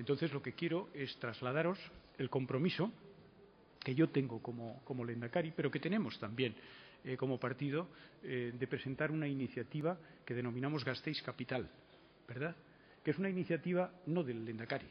Entonces, lo que quiero es trasladaros el compromiso que yo tengo como, como Lendakari, pero que tenemos también eh, como partido, eh, de presentar una iniciativa que denominamos Gasteiz Capital, ¿verdad? Que es una iniciativa no del Lendakari,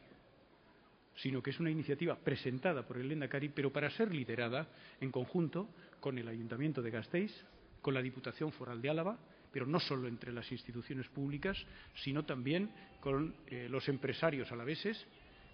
sino que es una iniciativa presentada por el Lendakari, pero para ser liderada en conjunto con el Ayuntamiento de Gasteiz, con la Diputación Foral de Álava, pero no solo entre las instituciones públicas, sino también con eh, los empresarios alaveses,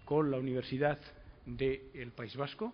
con la Universidad del País Vasco,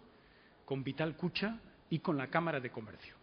con Vital Cucha y con la Cámara de Comercio,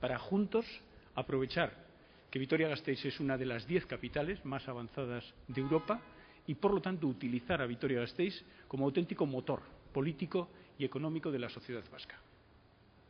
para juntos aprovechar que Vitoria-Gasteiz es una de las diez capitales más avanzadas de Europa y, por lo tanto, utilizar a Vitoria-Gasteiz como auténtico motor político y económico de la sociedad vasca.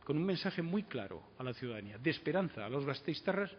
Con un mensaje muy claro a la ciudadanía, de esperanza a los gasteiztarras,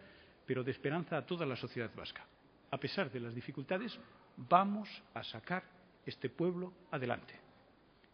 pero de esperanza a toda la sociedad vasca. A pesar de las dificultades, vamos a sacar este pueblo adelante.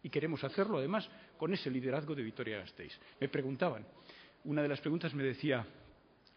Y queremos hacerlo, además, con ese liderazgo de Vitoria-Gasteiz. Me preguntaban, una de las preguntas me decía,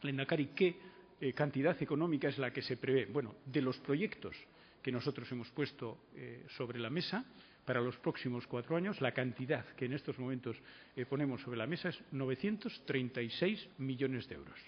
Lendakari, ¿qué eh, cantidad económica es la que se prevé? Bueno, de los proyectos que nosotros hemos puesto eh, sobre la mesa para los próximos cuatro años, la cantidad que en estos momentos eh, ponemos sobre la mesa es 936 millones de euros.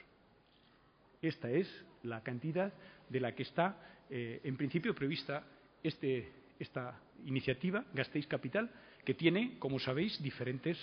Esta es la cantidad de la que está, eh, en principio, prevista este, esta iniciativa, Gasteiz Capital, que tiene, como sabéis, diferentes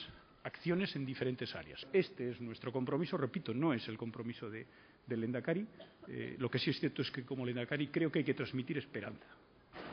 acciones en diferentes áreas. Este es nuestro compromiso, repito, no es el compromiso de, del Lendakari. Eh, lo que sí es cierto es que, como Lendakari, creo que hay que transmitir esperanza.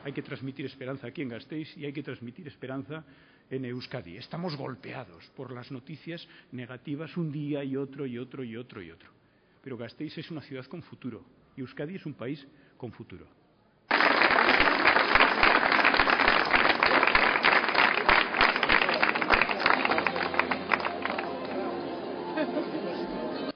Hay que transmitir esperanza aquí en Gasteiz y hay que transmitir esperanza en Euskadi. Estamos golpeados por las noticias negativas un día y otro y otro y otro y otro pero Gasteiz es una ciudad con futuro y Euskadi es un país con futuro.